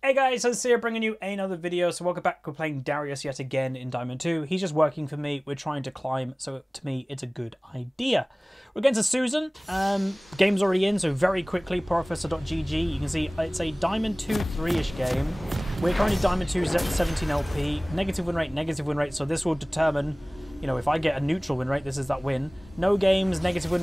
Hey guys, so here bringing you another video. So welcome back. We're playing Darius yet again in Diamond 2. He's just working for me. We're trying to climb, so to me, it's a good idea. We're getting to Susan. Um, game's already in, so very quickly, Porofessor.gg. You can see it's a Diamond 2 3-ish game. We're currently Diamond 2 17 LP. Negative win rate, negative win rate. So this will determine, you know, if I get a neutral win rate, this is that win. No games, negative win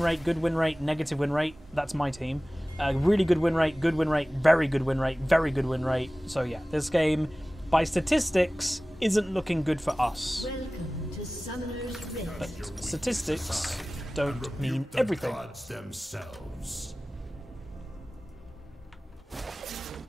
rate, good win rate, negative win rate. That's my team. Uh, really good win rate, good win rate, very good win rate, very good win rate. So yeah, this game, by statistics, isn't looking good for us. But statistics don't mean everything.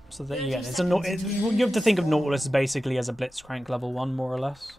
So that, yeah, it's a you have to think of Nautilus basically as a Blitzcrank level one, more or less.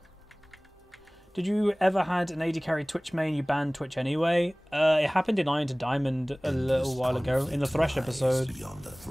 Did you ever had an AD carry Twitch main you banned Twitch anyway? Uh, it happened in Iron to Diamond a little while ago in the Thresh episode.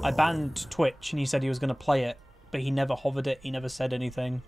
I banned Twitch and he said he was going to play it, but he never hovered it. He never said anything.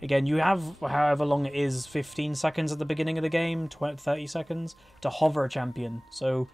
Again, you have however long it is, 15 seconds at the beginning of the game, 20, 30 seconds, to hover a champion. So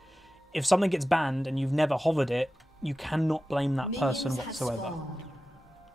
if something gets banned and you've never hovered it, you cannot blame that person whatsoever.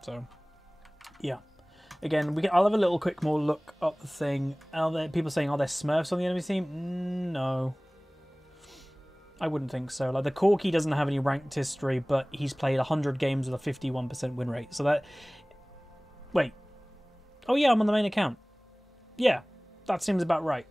So, yeah. Again, we can, I'll have a little quick more look up the thing. Are there people saying, are there Smurfs on the enemy team? Mm, no. I wouldn't think so. Like, the Corki doesn't have any ranked history, but he's played 100 games with a 51% win rate. So that... Wait. Oh, yeah, I'm on the main account. Yeah, that seems about right.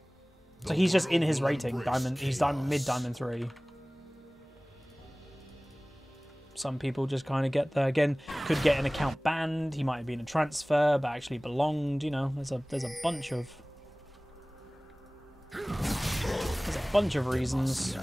So he's just in his rating. Diamond. He's diamond, mid-diamond 3 some people just kind of get there. Again, could get an account banned. He might have been a transfer, but actually belonged. You know, there's a there's a bunch of there's a bunch of reasons.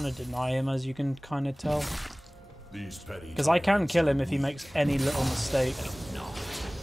Trying to deny him, as you can kind of tell. Because I can kill him if he makes any little mistake.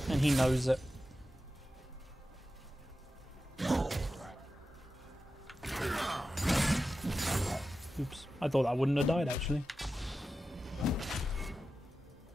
And he knows it. Oops. I thought I wouldn't have died, actually.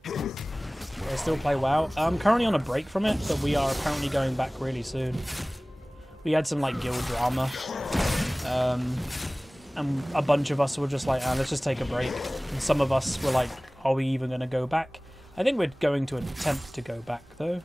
I still play WoW. I'm currently on a break from it, but we are apparently going back really soon. We had some, like, guild drama. Um, and a bunch of us were just like, ah, let's just take a break. And some of us were like, are we even going to go back? I think we're going to attempt to go back, though.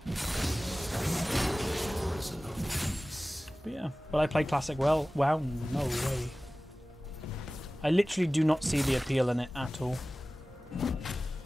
But yeah, will I play Classic well? Wow, no way. I literally do not see the appeal in it at all.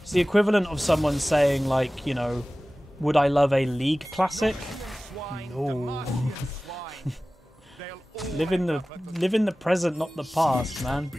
It's the equivalent of someone saying, like, you know, would I love a League Classic? No. Live in the live in the present, not the past, man.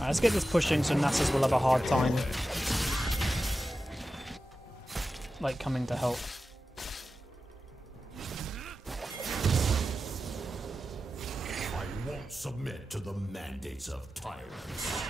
Right, let's get this pushing so Nasus will have a hard time. Like coming to help. I won't submit to the mandates of tyrants.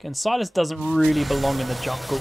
Again, Sylas doesn't really belong in the jungle.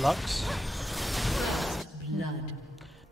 Lux.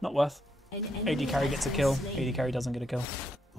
Blood. Not worth. AD carry gets a kill. AD carry doesn't get a kill.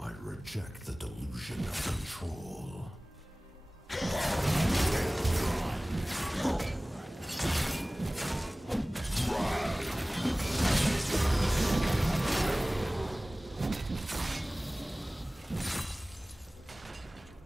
I reject the delusion of control.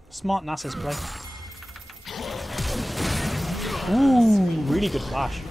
Smart Nasus play. Ooh, really good flash.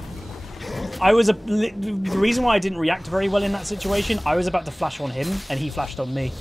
I was a the reason why I didn't react very well in that situation. I was about to flash on him, and he flashed on me,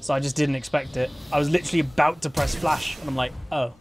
so I just didn't expect it. I was literally about to press flash, and I'm like, oh.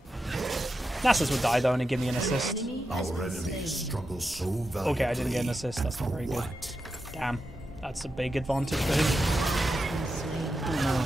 Nasus would die though and give me an assist. Our enemies struggle so Okay, I didn't get an assist. That's not very good. Damn, that's a big advantage for him. No.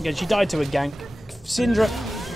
Again, she died to a gank. Syndra,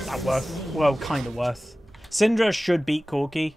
that worth. Well, kind of worth. Syndra should beat Corki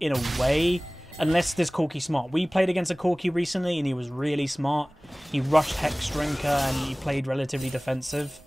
in a way, unless this Corki smart. We played against a Corki recently and he was really smart. He rushed Hex Drinker and he played relatively defensive.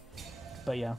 But yeah.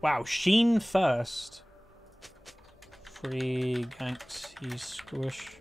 Wow, Sheen first. Free ganks. He's squish.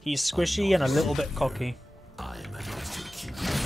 He's squishy and a little bit cocky.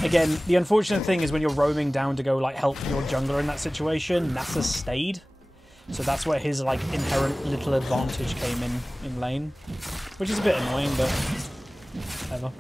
Again, the unfortunate thing is when you're roaming down to go like help your jungler in that situation, Nasa stayed. So that's where his like inherent little advantage came in in lane. Which is a bit annoying, but whatever.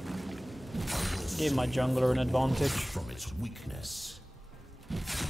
Gave my jungler an advantage. From its weakness.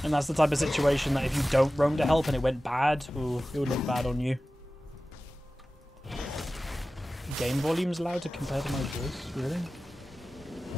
And that's the type of situation that if you don't roam to help and it went bad, ooh, it would look bad on you. Game volume's loud to compare to my voice? Really?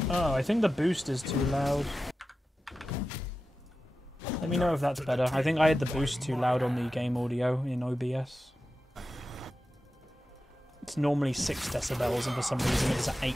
Oh, I think the boost is too loud. Let me know if that's better. I think I had the boost too loud on the game audio in OBS. It's normally 6 decibels and for some reason it's at 8.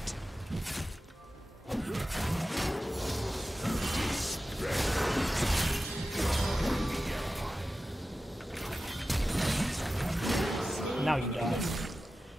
Now you die.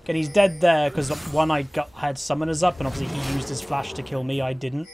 Again, he's dead there because one I got had summoners up, and obviously he used his flash to kill me. I didn't.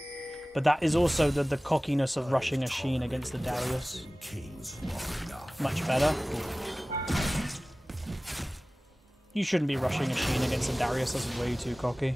But that is also the, the cockiness of rushing a Sheen against the Darius. Much better. You shouldn't be rushing a Sheen against a Darius. That's way too cocky.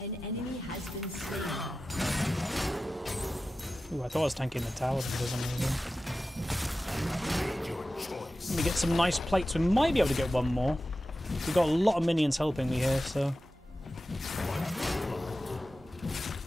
An enemy has been slain. Ooh, I thought I was tanking the tower for some reason. Let me get some nice plates. We might be able to get one more. We've got a lot of minions helping me here, so...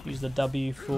Use the W for...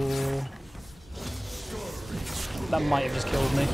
That might have just killed me.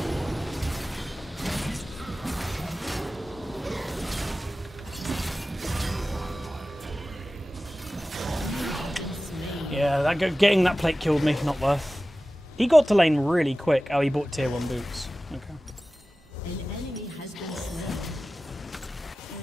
Yeah, that getting that plate killed me. Not worth. He got to lane really quick. Oh, he bought tier 1 boots. Okay. An enemy has been slain.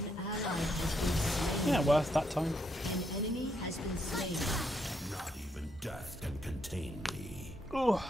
An ally has been slain. Yeah, worth that time. Ooh.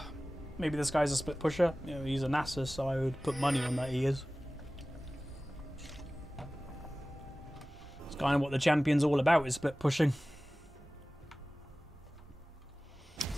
Maybe this guy's a split pusher. You know, he's a NASA, so I would put money on that he is. It's kind of what the champion's all about, is split pushing.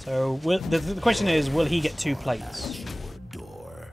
So will, the, the question is, will he get two plates?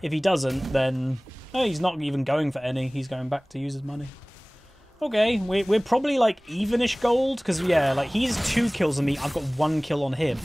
If he doesn't, then oh, he's not even going for any. He's going back to use his money. Okay, we're, we're probably like evenish gold because yeah, like he's two kills on me. I've got one kill on him,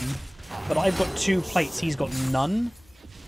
but I've got two plates. He's got none.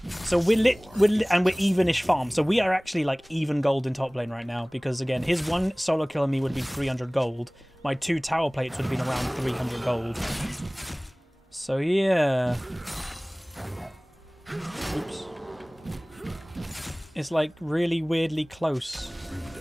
So we're lit, we're lit, and we're evenish farm. So we are actually like even gold in top lane right now because again, his one solo kill on me would be 300 gold. My two tower plates would have been around 300 gold. So yeah. Oops. It's like really weirdly close.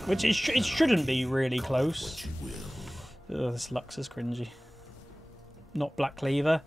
Which it, sh it shouldn't be really close. Ugh, this Lux is cringy. Not Black Cleaver.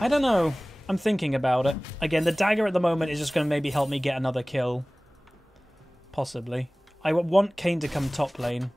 I don't know. I'm thinking about it. Again, the dagger at the moment is just going to maybe help me get another kill. Possibly. I want Kayn to come top lane.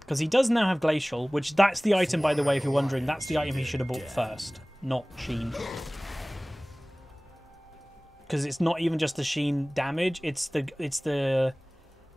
Because he does now have Glacial, which that's the item, by the way, if you're wondering. That's the item he should have bought first, not Sheen. Because it's not even just the Sheen damage, it's the... it's the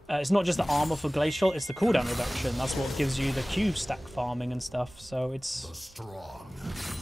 uh, it's not just the armor for Glacial, it's the cooldown reduction. That's what gives you the Q stack farming and stuff, so it's Strong.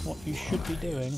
what you should be doing.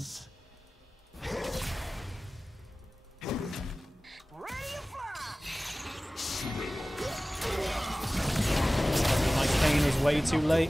My Kayn is way too late.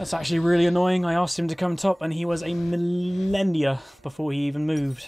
That's actually really annoying. I asked him to come top and he was a millennia before he even moved.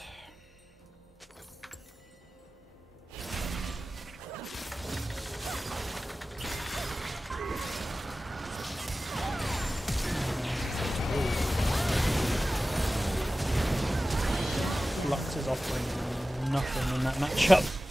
Lux is offering nothing in that matchup.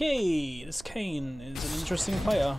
Okay, this Kayn is an interesting player.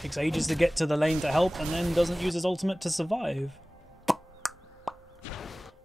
Takes ages to get to the lane to help and then doesn't use his ultimate to survive.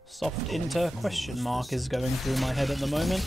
Soft inter question mark is going through my head at the moment.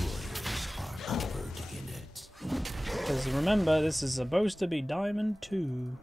Because remember, this is supposed to be Diamond 2.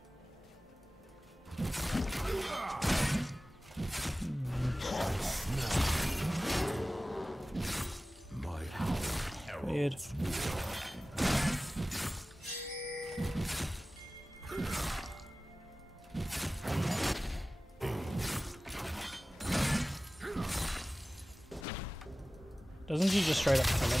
Doesn't she just straight up kill him?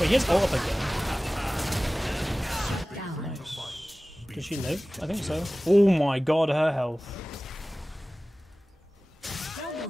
Wait, he has ult up again. Nice. Does she live? I think so. Oh my god, her health.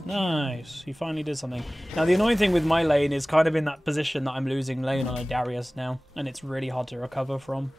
Nice. He finally did something. Now, the annoying thing with my lane is kind of in that position that I'm losing lane on a Darius now, and it's really hard to recover from.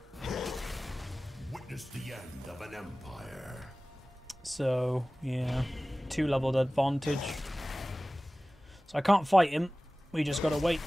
Witness the end of an empire. So, yeah. Two leveled advantage. So I can't fight him. We just gotta wait.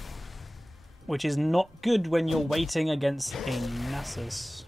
Which is not good when you're waiting against a Nasus.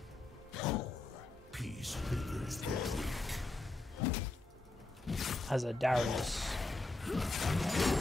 As a Darius.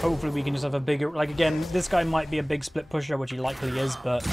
Hopefully we can just have a bigger... Like, again, this guy might be a big split pusher, which he likely is, but...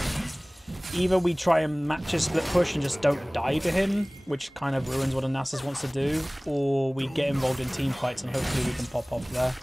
Either we try and match his split push and just don't die to him, which kind of ruins what a Nasus wants to do, or we get involved in team fights and hopefully we can pop off there.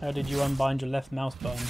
How did you unbind your left mouse button?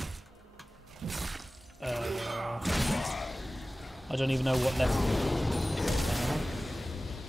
Uh, I don't even know what left...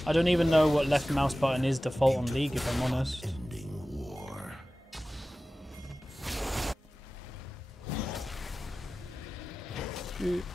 I don't even know what left mouse button is default on League, if I'm honest. ending war.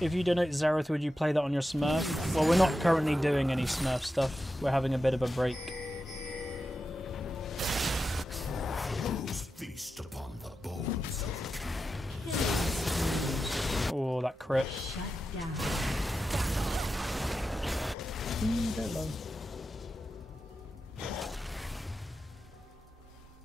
If you donate Xerath, would you play that on your Smurf? Well, we're not currently doing any Smurf stuff. We're having a bit of a break. Whose feast upon the bones of Oh, that crit.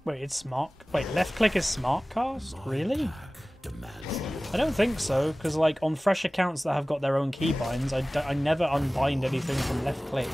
Wait, it's smart. Wait, left click is smart cast? Really? I don't think so, because like on fresh accounts that have got their own keybinds, I, d- I never unbind anything from left click.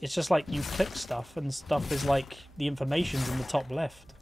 It's just like you click stuff and stuff is like the information's in the top left.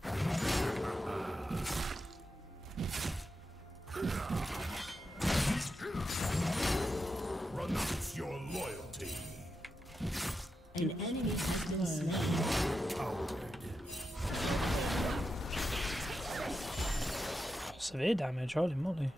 Sivir damage, holy moly.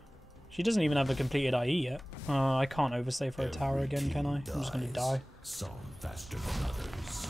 She doesn't even have a completed IE yet. Uh, I can't overstay for a tower again, can I? I'm just gonna die. Some faster than others.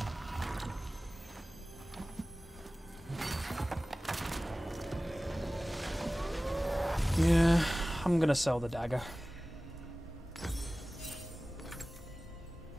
Yeah, I'm gonna sell the dagger.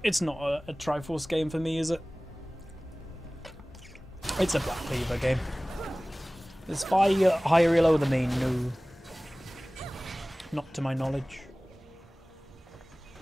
It's not a, a Triforce game for me, is it? It's a Black Cleaver game. Is Fire uh, higher or lower than me? No. Not to my knowledge.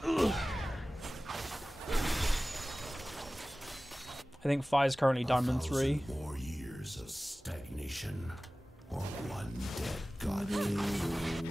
I think Fire's currently Diamond 3. More years of stagnation, or one dead god. Mm-hmm.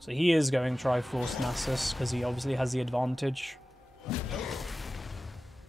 So he is going Triforce Nasus because he obviously has the advantage.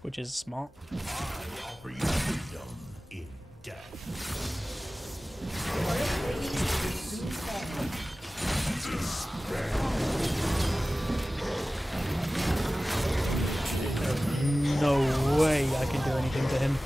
Which is smart. No way I can do anything to him.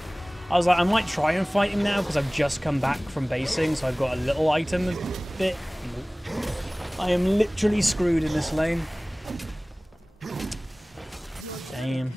I was like, I might try and fight him now because I've just come back from basing, so I've got a little item bit. I am literally screwed in this lane. Damn.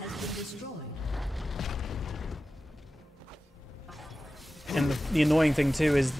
The, annoying thing too is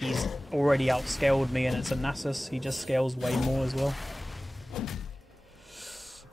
he's already outscaled me and it's a Nasus. He just scales way more as well.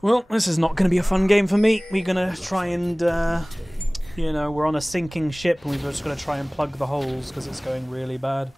Well, this is not going to be a fun game for me. We're going to try and, uh, you know, we're on a sinking ship and we've just got to try and plug the holes because it's going really bad.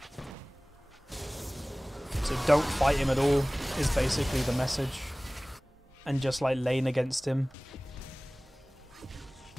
So don't fight him at all is basically the message. And just like lane against him.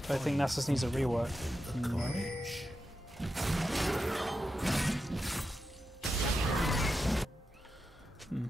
I think Nasus needs a rework. Hmm. Carnage.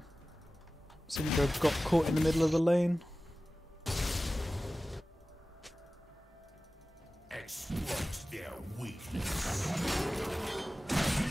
Syndra got caught in the middle of the lane. Exploit their weakness.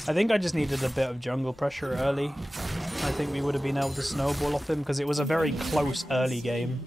I think I just needed a bit of jungle pressure early. I think we would have been able to snowball off him because it was a very close early game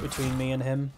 between me and him.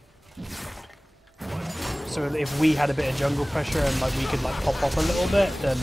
So if we had a bit of jungle pressure and like we could like pop off a little bit, then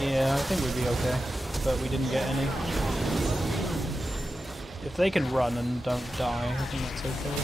yeah, I think we'd be okay. But we didn't get any. If they can run and don't die, I think that's okay.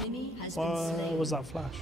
An enemy has been What was that flash?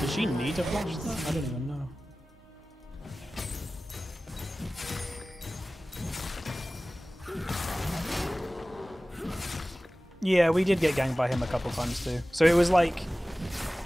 Does she need to flash that? I don't even know. Yeah, we did get ganged by him a couple times too. So it was like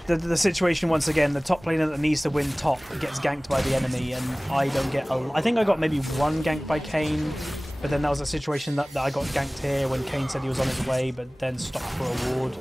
the, the situation once again, the top laner that needs to win top gets ganked by the enemy and I don't get a... I think I got maybe one gank by Kayn, but then that was a situation that, that I got ganked here when Kayn said he was on his way but then stopped for a ward,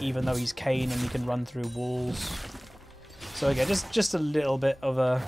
even though he's Kayn and he can run through walls. So again, just, just a little bit of a,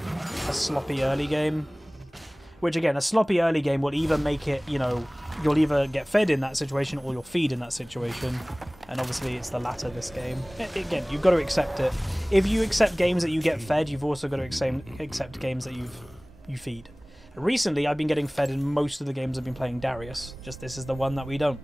a sloppy early game. Which again, a sloppy early game will either make it, you know, you'll either get fed in that situation or you'll feed in that situation. And obviously it's the latter this game. Again, you've got to accept it. If you accept games that you get fed, you've also got to accept, games that you've you feed. Recently, I've been getting fed in most of the games I've been playing Darius. Just this is the one that we don't.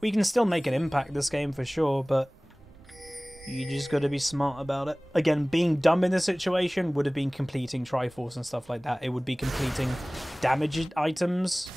We can still make an impact this game for sure, but you just got to be smart about it. Again, being dumb in this situation would have been completing Triforce and stuff like that. It would be completing damaged items.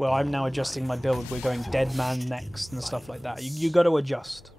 Well, I'm now adjusting my build. We're going Dead Man next and stuff like that. You, you got to adjust.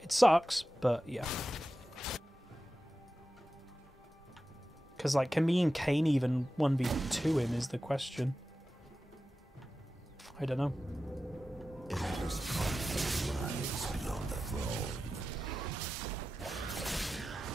It sucks, but yeah. Because, like, can me and Kayn even 1v2 him is the question. I don't know.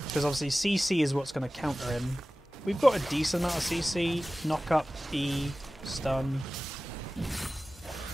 Because obviously CC is what's going to counter him. We've got a decent amount of CC. Knock up, E, stun.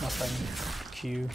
Nothing. Q.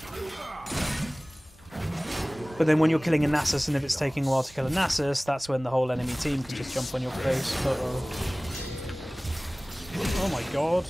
But then when you're killing a Nasus and if it's taking a while to kill a Nasus, that's when the whole enemy team can just jump on your face. Uh-oh. Oh my god.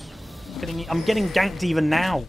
I'm getting, I'm getting ganked even now.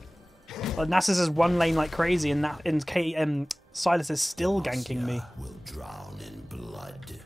Like, Nasus is one lane like crazy and, that, and K, um, Sylas is still ganking me. Will drown in blood.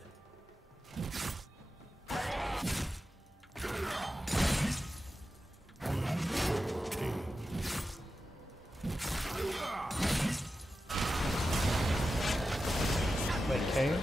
Wait, Kayn?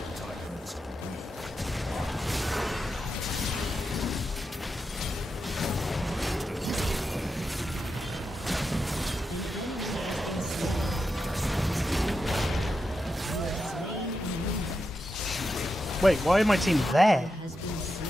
Wait, why is my team there? Has been slain.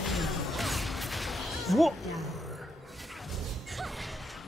What?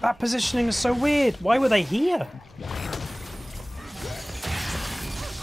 That positioning is so weird. Why were they here?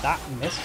That missed.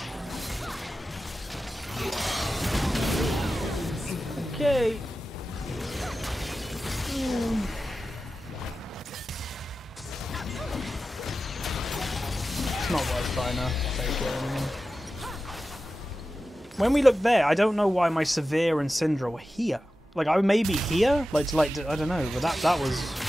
Okay. Hmm. It's not worth trying to take it anymore. When we look there, I don't know why my Sivir and Syndra were here. Like, I may be here, like, to, like, I don't know, but that, that was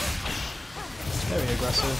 very aggressive.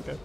Okay.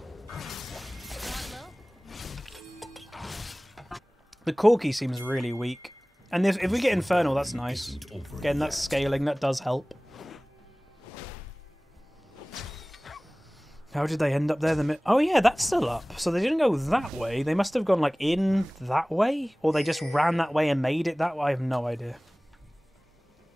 The Corki seems really weak. And if, if we get Infernal, that's nice. Again, that's scaling, that does help. How did they end up there? The oh yeah, that's still up. So they didn't go that way. They must have gone like in that way, or they just ran that way and made it that way. I have no idea.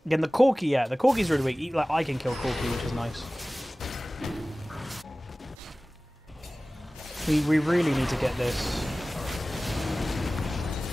Again, the Corki, yeah, the Corki's really weak. Like I can kill Corki, which is nice. We we really need to get this.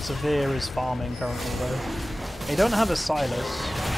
Sivir is farming currently though. They don't have a Sylas.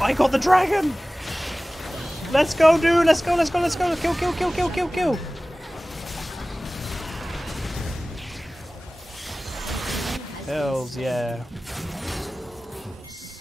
I got the dragon! Let's go, dude! Let's go, let's go, let's go! Kill, kill, kill, kill, kill, kill! Hells yeah.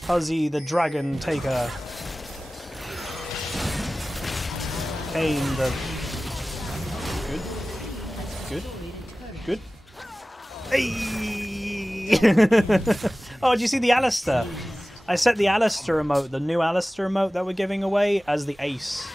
Huzzy the dragon taker. Kayn the... Good. Good. Good. Hey! oh, did you see the Alistar? I set the Alistar emote, the new Alistar emote that we're giving away, as the ace.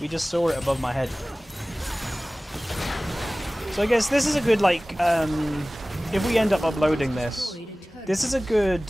We just saw it above my head. So I guess this is a good, like, um, if we end up uploading this. This is a good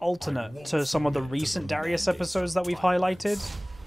alternate to some of the recent Darius episodes that we've highlighted.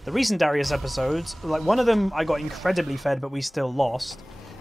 The recent Darius episodes, like one of them I got incredibly fed, but we still lost.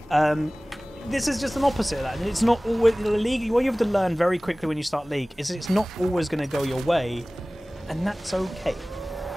Um, this is just an opposite of that. It's not always the league. What you have to learn very quickly when you start league is it's not always going to go your way, and that's okay.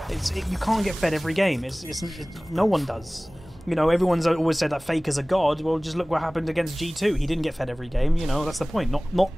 It's it, you can't get fed every game. It's, it's no one does. You know, everyone's always said that Faker's a god. Well, just look what happened against G2. He didn't get fed every game. You know, that's the point. Not not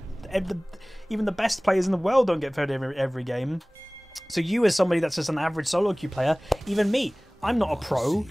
even the best players in the world don't get fed every every game. So you, as somebody that's just an average solo queue player, even me, I'm not a pro.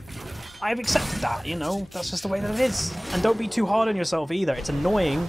I've accepted that, you know, that's just the way that it is. And don't be too hard on yourself either. It's annoying.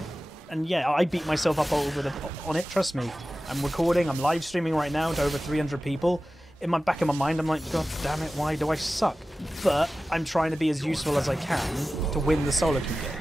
And yeah, I beat myself up over the, on it, trust me. I'm recording, I'm live streaming right now to over 300 people. In my back of my mind, I'm like, God damn it, why do I suck? But I'm trying to be as useful as I can to win the solo queue game.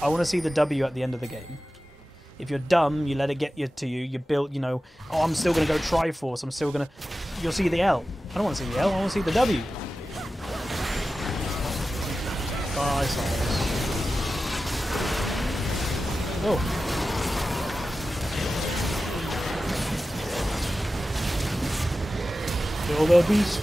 I want to see the W at the end of the game. If you're dumb, you let it get you to you. You build, you know, oh, I'm still going to go Triforce. I'm still going to... You'll see the L. I don't want to see the L. I want to see the W. Oh. Kill the beast.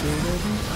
Kill the beast.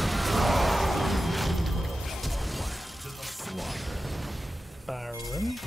Baron.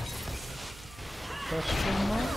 Question mark?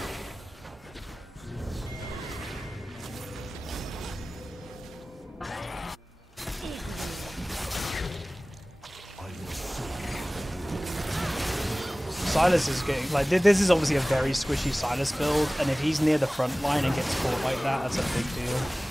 Sylas is getting like this is obviously a very squishy Sylas build, and if he's near the front line and gets caught like that, that's a big deal.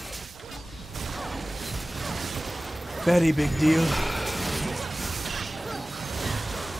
Very big deal.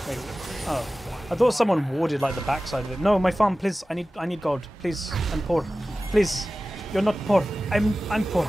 Wait, oh. I thought someone warded like the backside of it. No, my farm, please. I need I need gold. Please, I'm poor. Please. You're not poor. I'm I'm poor.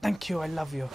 Thank you, I love you.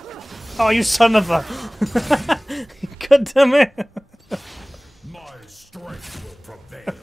Oh, you son of a God damn it. My strength will prevail.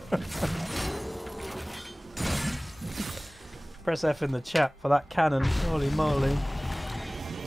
Press F in the chat for that cannon. Holy moly.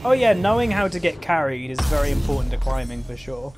Oh yeah, knowing how to get carried is very important to climbing for sure.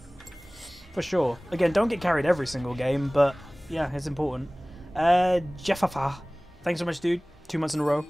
For sure. Again, don't get carried every single game, but yeah, it's important. Uh, Jeffafa. Thanks so much, dude. Two months in a row.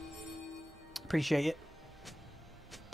Appreciate it.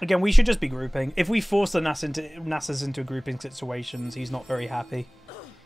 Again, we should just be grouping. If we force the Nasus into, Nasus into grouping situations, he's not very happy.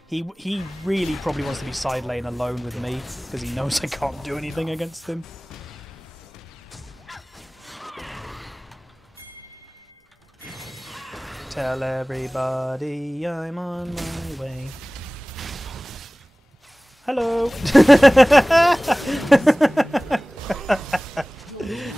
He he really probably wants to be side lane alone with me, because he knows I can't do anything against him. Tell everybody I'm on my way. Hello.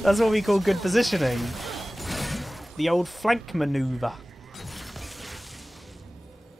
That's what we call good positioning. The old flank maneuver.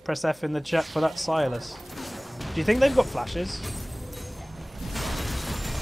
Press F in the chat for that Sylas. Do you think they've got flashes?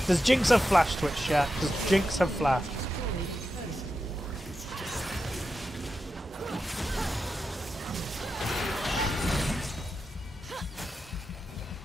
Does Jinx have flash Twitch chat? Does Jinx have flash?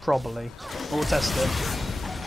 Probably. We'll test it.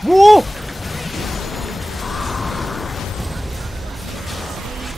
Whoa!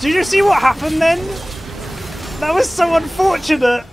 Did you see what happened then? That was so unfortunate.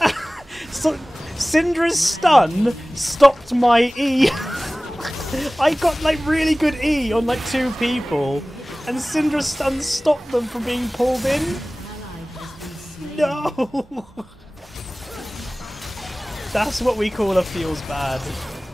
so, Syndra's stun stopped my E. I got like really good E on like two people, and Syndra's stun stopped them from being pulled in. No. That's what we call a feels bad.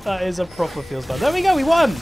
That is a proper feels bad. There we go, we won!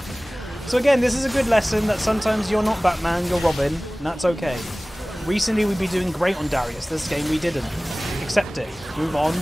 So again, this is a good lesson that sometimes you're not Batman, you're Robin, and that's okay. Recently we'd be doing great on Darius, this game we didn't. Accept it. Move on.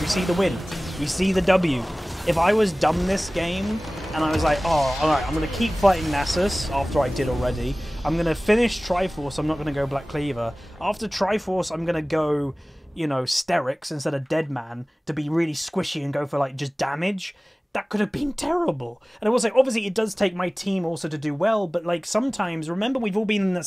We see the win. We see the W. If I was dumb this game, and I was like, oh, alright, I'm going to keep fighting Nasus, after I did already. I'm going to finish Triforce, I'm not going to go Black Cleaver. After Triforce, I'm going to go you know, Sterak's instead of Deadman to be really squishy and go for like just damage, that could have been terrible. And I will say, obviously, it does take my team also to do well, but like sometimes, remember, we've all been in that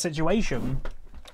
situation.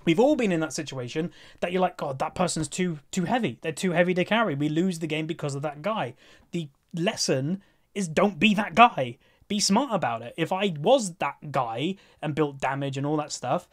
We've all been in that situation that you're like, God, that person's too too heavy. They're too heavy to carry. We lose the game because of that guy. The lesson is don't be that guy. Be smart about it. If I was that guy and built damage and all that stuff,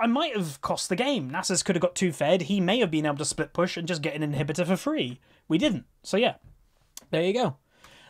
I might have cost the game. Nasus could have got too fed. He may have been able to split push and just get an inhibitor for free. We didn't. So yeah, there you go.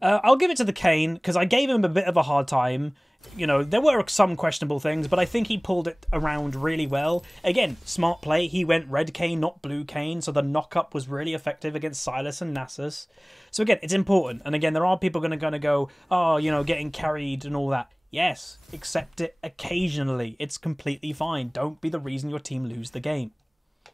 Uh, I'll give it to the Kayn because I gave him a bit of a hard time. You know, there were some questionable things, but I think he pulled it around really well. Again, smart play. He went red Kayn, not blue Kayn, so the knock up was really effective against Sylas and Nasus. So again, it's important. And again, there are people going to go, oh, you know, getting carried and all that. Yes, accept it occasionally. It's completely fine. Don't be the reason your team lose the game.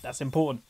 That's important.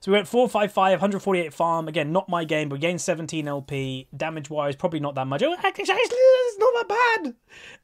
So we went 455, 148 farm. Again, not my game, but we gained 17 LP. Damage wise, probably not that much. Oh, actually, that's not that bad.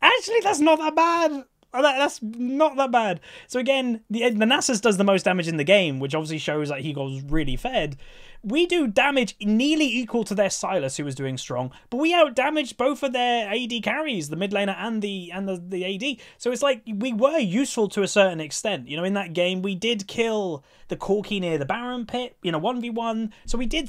Actually, that's not that bad. Uh, that, that's not that bad. So again, the, Nasus does the most damage in the game, which obviously shows that he goes really fed we do damage nearly equal to their Sylas, who was doing strong, but we out damaged both of their AD carries, the mid laner and the and the, the AD. So it's like we were useful to a certain extent. You know, in that game, we did kill the Corki near the Baron pit, you know, 1v1. So we did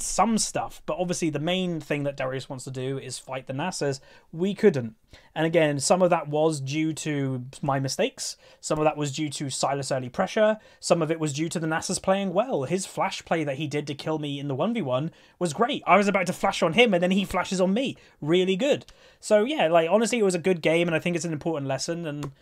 some stuff, but obviously the main thing that Darius wants to do is fight the Nasus. We couldn't. And again, some of that was due to my mistakes. Some of that was due to Sylas early pressure. Some of it was due to the Nasus playing well. His flash play that he did to kill me in the 1v1 was great. I was about to flash on him and then he flashes on me. Really good. So yeah, like honestly, it was a good game and I think it's an important lesson. And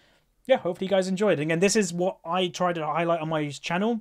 yeah, hopefully you guys enjoyed. And again, this is what I try to highlight on my channel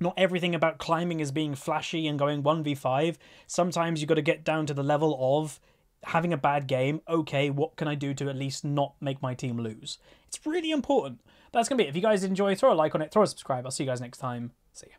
not everything about climbing is being flashy and going 1v5. Sometimes you've got to get down to the level of having a bad game, okay, what can I do to at least not make my team lose? It's really important. That's going to be it. If you guys enjoy, throw a like on it, throw a subscribe. I'll see you guys next time. See ya.